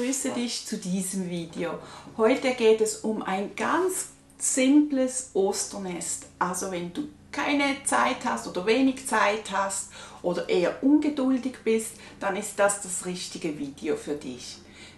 Begrüße dich zu diesem Video. Heute geht es um ein ganz simples Osternest. Also wenn du keine Zeit hast oder wenig Zeit hast oder eher ungeduldig bist, dann ist das das richtige Video für dich.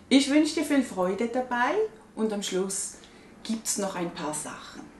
Ich wünsche dir viel Freude dabei und am Schluss gibt es noch ein paar Sachen.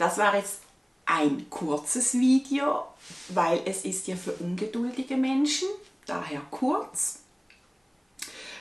Das war jetzt ein kurzes Video, weil es ist ja für ungeduldige Menschen, daher kurz.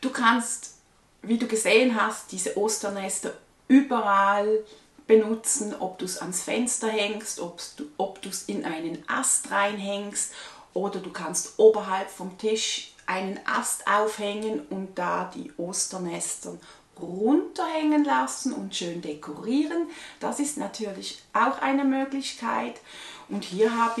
Du kannst, wie du gesehen hast, diese Osternester überall benutzen, ob du es ans Fenster hängst, ob du es in einen Ast reinhängst oder du kannst oberhalb vom Tisch einen Ast aufhängen und da die Osternester runterhängen lassen und schön dekorieren. Das ist natürlich auch eine Möglichkeit. Und hier habe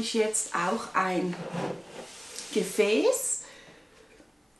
ich jetzt auch ein Gefäß,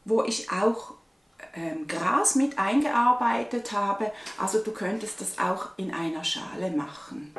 wo ich auch ähm, Gras mit eingearbeitet habe. Also du könntest das auch in einer Schale machen.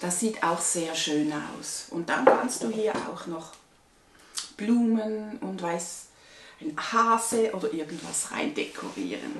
Das sieht auch sehr schön aus. Und dann kannst du hier auch noch Blumen und weiß ein Hase oder irgendwas rein dekorieren.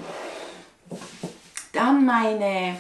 Dann meine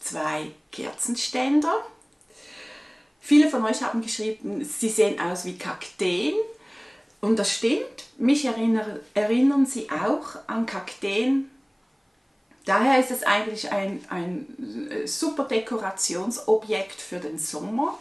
zwei Kerzenständer. Viele von euch haben geschrieben, sie sehen aus wie Kakteen. Und das stimmt. Mich erinnern, erinnern sie auch an Kakteen. Daher ist es eigentlich ein, ein super Dekorationsobjekt für den Sommer.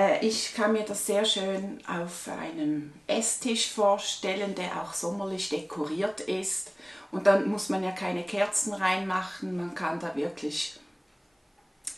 Äh, ich kann mir das sehr schön auf einem Esstisch vorstellen, der auch sommerlich dekoriert ist. Und dann muss man ja keine Kerzen reinmachen, man kann da wirklich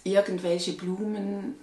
irgendwelche Blumen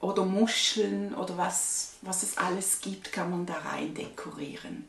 oder Muscheln oder was, was es alles gibt, kann man da rein dekorieren.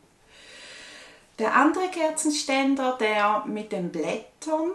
Der andere Kerzenständer, der mit den Blättern,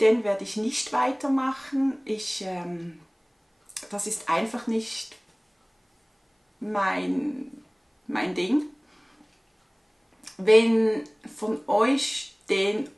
den werde ich nicht weitermachen. Ich ähm, das ist einfach nicht mein, mein Ding. Wenn von euch den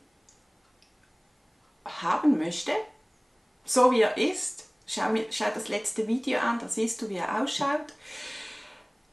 haben möchte, so wie er ist, schau, mir, schau das letzte Video an, da siehst du, wie er ausschaut.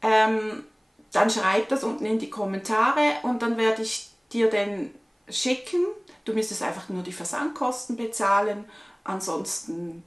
Ähm, dann schreib das unten in die Kommentare und dann werde ich dir den schicken. Du müsstest einfach nur die Versandkosten bezahlen. Ansonsten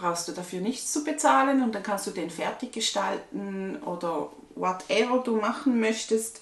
brauchst du dafür nichts zu bezahlen und dann kannst du den fertig gestalten oder whatever du machen möchtest.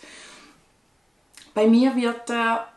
Bei mir wird er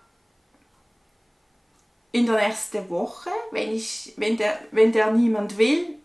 in der nächsten Woche, wenn, ich, wenn, der, wenn der niemand will,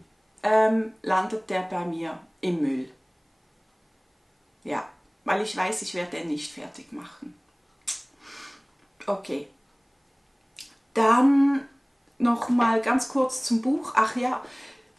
ähm, landet der bei mir im Müll. Ja, weil ich weiß, ich werde den nicht fertig machen. Okay. Dann noch mal ganz kurz zum Buch. Ach ja,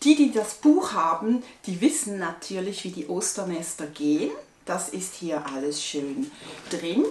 die, die das Buch haben, die wissen natürlich, wie die Osternester gehen. Das ist hier alles schön drin.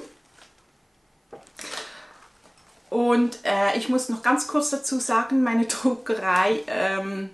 Und äh, ich muss noch ganz kurz dazu sagen, meine Druckerei ähm,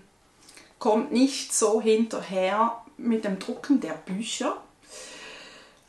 kommt nicht so hinterher mit dem Drucken der Bücher.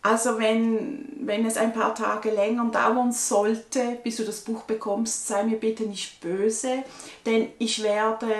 Also wenn, wenn es ein paar Tage länger dauern sollte, bis du das Buch bekommst, sei mir bitte nicht böse, denn ich werde,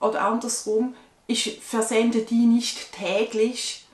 oder andersrum, ich versende die nicht täglich,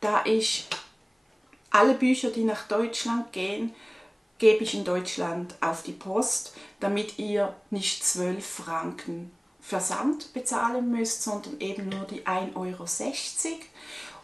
da ich alle Bücher, die nach Deutschland gehen, gebe ich in Deutschland auf die Post, damit ihr nicht 12 Franken Versand bezahlen müsst, sondern eben nur die 1,60 Euro.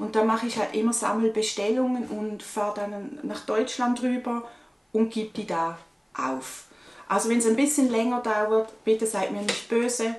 Und da mache ich halt immer Sammelbestellungen und fahre dann nach Deutschland rüber und gebe die da auf. Also wenn es ein bisschen länger dauert, bitte seid mir nicht böse.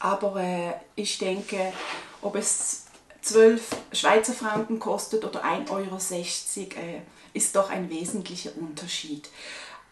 Aber äh, ich denke, ob es 12 Schweizer Franken kostet oder 1,60 Euro, äh, ist doch ein wesentlicher Unterschied.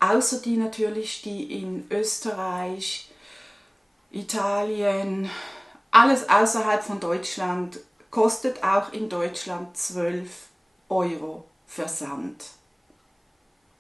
Außer die natürlich, die in Österreich, Italien, alles außerhalb von Deutschland kostet auch in Deutschland 12 Euro Versand.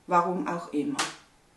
Warum auch immer.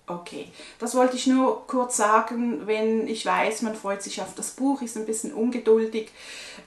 Okay, das wollte ich nur kurz sagen, wenn ich weiß, man freut sich auf das Buch, ist ein bisschen ungeduldig.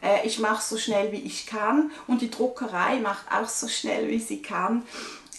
Äh, ich mache so schnell wie ich kann und die Druckerei macht auch so schnell wie sie kann.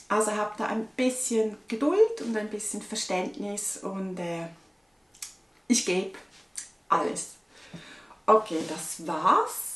Also habt da ein bisschen Geduld und ein bisschen Verständnis und äh, ich gebe alles. Okay, das war's.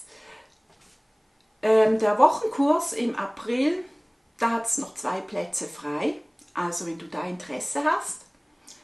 Ähm, der Wochenkurs im April, da hat es noch zwei Plätze frei. Also wenn du da Interesse hast,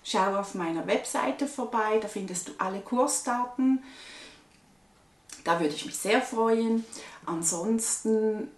schau auf meiner Webseite vorbei, da findest du alle Kursdaten. Da würde ich mich sehr freuen. Ansonsten,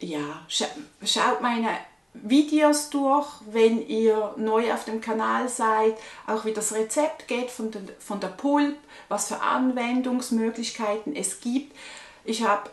ja, scha schaut meine Videos durch, wenn ihr neu auf dem Kanal seid, auch wie das Rezept geht von der, von der Pulp, was für Anwendungsmöglichkeiten es gibt. Ich habe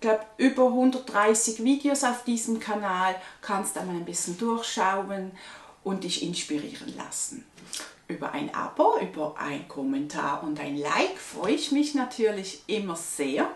glaube über 130 Videos auf diesem Kanal, kannst da mal ein bisschen durchschauen und dich inspirieren lassen. Über ein Abo, über ein Kommentar und ein Like freue ich mich natürlich immer sehr.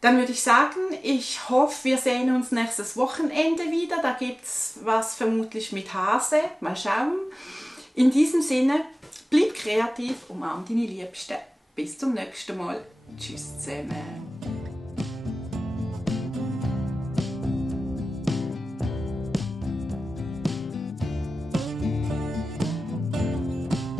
Dann würde ich sagen, ich hoffe, wir sehen uns nächstes Wochenende wieder. Da gibt es was vermutlich mit Hase. Mal schauen. In diesem Sinne, bleib kreativ, umarm deine Liebste. Bis zum nächsten Mal. Tschüss zusammen.